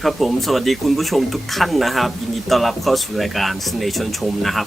ดีครับผม สวัสดีคุณผู้ชมทุกท่านนะครับ ยินดีต้อนรับเข้าสู่รายการเสน่ห์ชวนชมนะครับ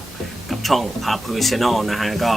กับช่องพาเพอร์ชแนลนะฮะก็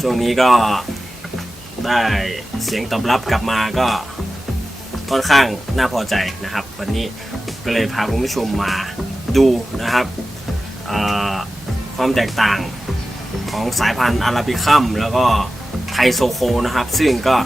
ช่วงนี้ก็ได้เสียงตอบรับกลับมาก็ค่อนข้างน่าพอใจนะครับ วันนี้ก็เลยพาคุณผู้ชมมาดูนะครับความแตกต่างของสายพันธุ์อาราบิคัมแล้วก็ไทโซโคนะครับ ซึ่งก็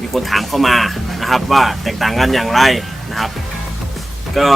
มีคนถามเข้ามานะครับว่าแตกต่างกันอย่างไรนะครับ ก็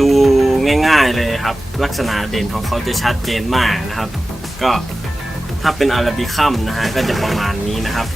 ดูง่ายๆเลยครับ ลักษณะเด่นของเขาจะชัดเจนมากนะครับ ก็ถ้าเป็นอาราบิคัมนะฮะก็จะประมาณนี้นะครับ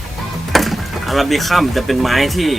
อาราบิคัมจะเป็นไม้ที่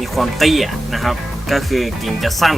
มีความเตี้ยนะครับ ก็คือกิ่งจะสั้น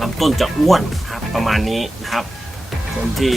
ลำต้นจะอ้วนครับประมาณนี้นะครับ คนที่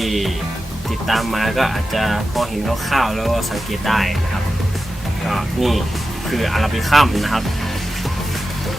ติดตามมาก็อาจจะพอเห็นคร่าวๆแล้วก็สังเกตได้นะครับก็นี่คืออาราบิคัมนะครับ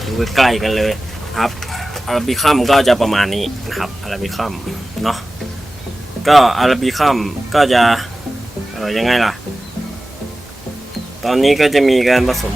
ดูใกล้กันเลยครับ อาราบิคัมก็จะประมาณนี้นะครับอาราบิคัมเนาะก็อาราบิคัมก็จะเออยังไงล่ะ ตอนนี้ก็จะมีการผสม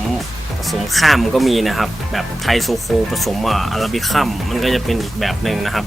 ผสมข้ามก็มีนะครับ แบบไทโซโคผสมอะอาราบิคัมมันก็จะเป็นอีกแบบหนึ่งนะครับ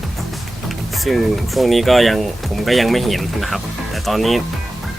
ซึ่งช่วงนี้ก็ยังผมก็ยังไม่เห็นนะครับ แต่ตอนนี้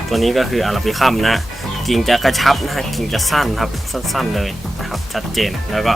ตัวนี้ก็คืออาราบิคัมนะกิ่งจะกระชับนะกิ่งจะสั้นครับสั้นๆเลยนะครับ ชัดเจนแล้วก็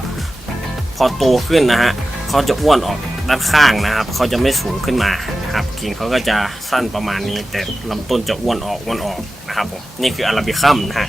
พอโตขึ้นนะฮะ เขาจะอ้วนออกด้านข้างนะครับเขาจะไม่สูงขึ้นมานะครับกิ่งเขาก็จะสั้นประมาณนี้ แต่ลำต้นจะอ้วนออกอ้วนออกนะครับผมนี่คืออาราบิคัมนะฮะ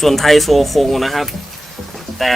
ส่วนไทโซโคงนะครับ แต่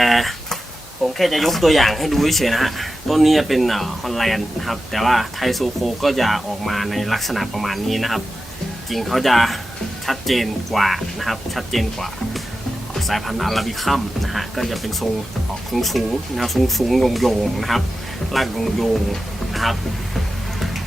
ผมแค่จะยกตัวอย่างให้ดูเฉยๆนะฮะต้นนี้จะเป็นฮอลแลนด์นะครับ แต่ว่าไทโซโคก็จะออกมาในลักษณะประมาณนี้นะครับกิ่งเขาจะชัดเจนกว่านะครับ ชัดเจนกว่าสายพันธุ์อาราบิคัมนะฮะก็จะเป็นทรงออกสูงสูงๆนะครับสูงสูงโยงโยงๆนะครับ รากโยงงๆนะครับ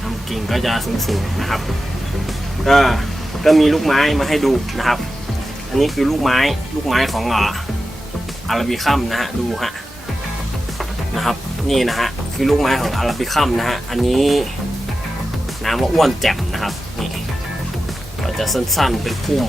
ลำกิ่งก็จะสูงๆนะครับ ก็ก็มีลูกไม้มาให้ดูนะครับ อันนี้คือลูกไม้ลูกไม้ของอ่าอาราบิคัมนะฮะดูฮะนะครับนี่นะฮะคือลูกไม้ของอาราบิคัมนะฮะอันนี้น้ำว่าอ้วนแจ่มนะครับนี่ก็จะสั้นๆเป็นพุ่ม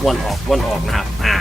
อ้วนออกอ้วนออกนะครับอ่า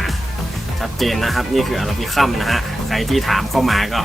ชัดเจนนะครับ นี่คืออาราบิคัมนะฮะใครที่ถามเข้ามาก็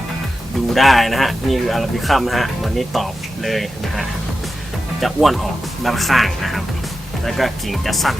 ดูได้นะฮะ นี่คืออาราบิคัมนะฮะ วันนี้ตอบเลยนะฮะ จะอ้วนออกด้านข้างนะครับ แล้วก็กิ่งจะสั้น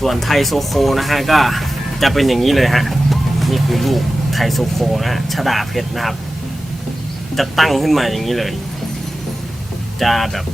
ส่วนไทโซโคนะฮะก็จะเป็นอย่างนี้เลยฮะ นี่คือลูกไทโซโคนะฮะชดาเพชรนะครับ จะตั้งขึ้นมาอย่างนี้เลย จะแบบ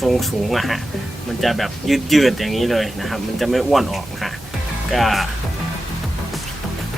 ทรงสูงอะฮะ มันจะแบบยืดยืดๆอย่างนี้เลยนะครับ มันจะไม่อ้วนออกนะฮะ ก็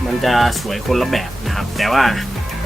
มันจะสวยคนละแบบนะครับ แต่ว่า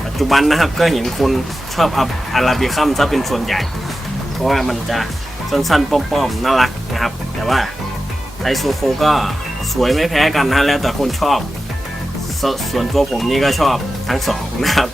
ปัจจุบันนะครับก็เห็นคนชอบเอาอาราบิคัมซะเป็นส่วนใหญ่ เพราะว่ามันจะสั้นๆ ป้อมๆ น่ารักนะครับ แต่ว่าไทโซโคก็สวยไม่แพ้กันนะแล้วแต่คนชอบสส่วนตัวผมนี่ก็ชอบทั้งสองนะครับ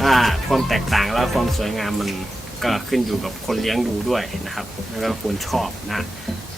ถ้าความแตกต่างและความสวยงามมัน ก็ขึ้นอยู่กับคนเลี้ยงดูด้วยนะครับ แล้วก็คนชอบนะ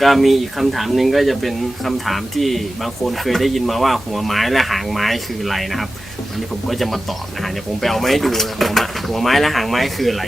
ก็มีอีกคำถามหนึ่งก็จะเป็นคำถามที่บางคนเคยได้ยินมาว่าหัวไม้และหางไม้คืออะไรนะครับวันนี้ผมก็จะมาตอบนะฮะเดี๋ยวผมไปเอาไม้ดูนะหัวไม้หัวไม้และหางไม้คืออะไร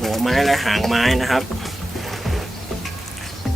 หัวไม้และหางไม้นะครับ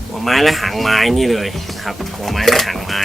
หัวไม้และหางไม้นี่เลยนะครับ หัวไม้และหางไม้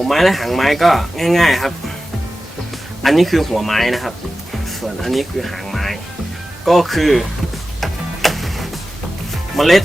หัวไม้และหางไม้ก็ง่าย ๆครับ อันนี้คือหัวไม้นะครับ ส่วนอันนี้คือหางไม้ ก็คือเมล็ด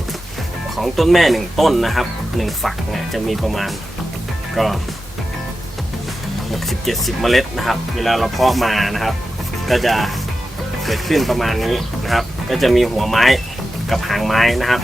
ของต้นแม่หนึ่งต้นนะครับหนึ่งฝักเนี่ยจะมีประมาณก็60 70 เมล็ดนะครับ เวลาเราเพาะมานะครับ ก็จะเกิดขึ้นประมาณนี้นะครับ ก็จะมีหัวไม้กับหางไม้นะครับ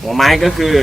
หัวไม้ก็คือ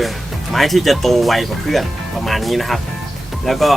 ไม้ที่จะโตไวกว่าเพื่อนประมาณนี้นะครับ แล้วก็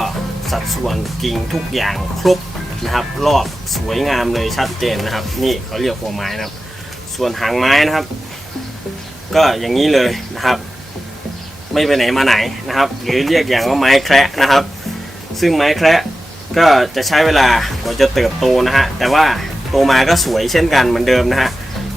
สัดส่วนกิ่งทุกอย่างครบนะครับ รอบสวยงามเลยชัดเจนนะครับ นี่เขาเรียกหัวไม้นะครับ ส่วนหางไม้นะครับ ก็อย่างนี้เลยนะครับ ไม่ไปไหนมาไหนนะครับ หรือเรียกอย่างว่าไม้แคระนะครับ ซึ่งไม้แคระก็จะใช้เวลากว่าจะเติบโตนะฮะแต่ว่าโตมาก็สวยเช่นกันเหมือนเดิมนะฮะ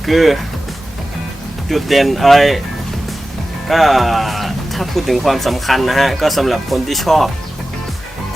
คือจุดเด่นอะไรก็ถ้าพูดถึงความสำคัญนะฮะก็สำหรับคนที่ชอบ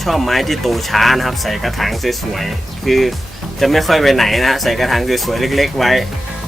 ชอบไม้ที่โตช้านะครับ ใส่กระถางสวยๆคือจะไม่ค่อยไปไหนนะใส่กระถางสวยๆเล็ก ๆ ไว้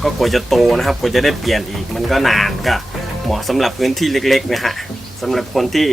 ก็กว่าจะโตนะครับกว่าจะได้เปลี่ยนอีกมันก็นานก็เหมาะสำหรับพื้นที่เล็กๆนะฮะสำหรับคนที่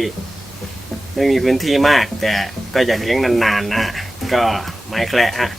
ไม่มีพื้นที่มาก แต่ก็อยากเลี้ยงนานๆนะก็ไม้แคระฮะ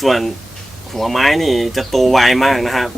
ส่วนหัวไม้นี่จะโตไวมากนะครับ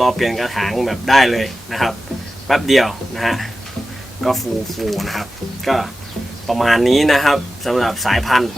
รอเปลี่ยนกระถางแบบได้เลยนะครับแป๊บเดียวนะฮะก็ฟูฟูๆนะครับ ก็ ประมาณนี้นะครับสำหรับสายพันธุ์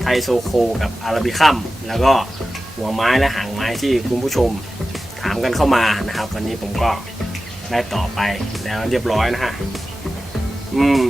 ไทโซโคกับอาราบิคัมแล้วก็หัวไม้และหางไม้ที่คุณผู้ชมถามกันเข้ามานะครับ วันนี้ผมก็ได้ต่อไปแล้วเรียบร้อยนะฮะอืม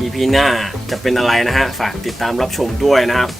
EP หน้าจะเป็นอะไรนะฮะ ฝากติดตามรับชมด้วยนะครับ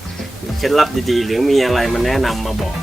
เคล็ดลับดีๆ หรือมีอะไรมาแนะนำมาบอก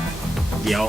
เดี๋ยว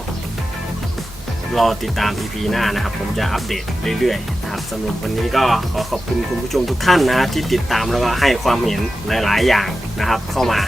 รอติดตาม EP หน้านะครับ ผมจะอัปเดตเรื่อยๆ นะครับสำหรับวันนี้ก็ขอขอบคุณคุณผู้ชมทุกท่านนะที่ติดตามแล้วก็ให้ความเห็นหลาย ๆ อย่างนะครับ เข้ามา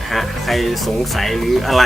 นะฮะใครสงสัยหรืออะไร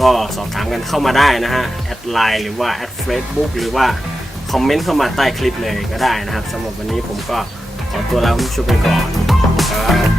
ก็สอบถามกันเข้ามาได้นะฮะแอดไลน์หรือว่าแอดเฟซบุ๊กหรือว่าคอมเมนต์เข้ามาใต้คลิปเลยก็ได้นะครับสำหรับวันนี้ผมก็ขอตัวลาคุณผู้ชมไปก่อนครับ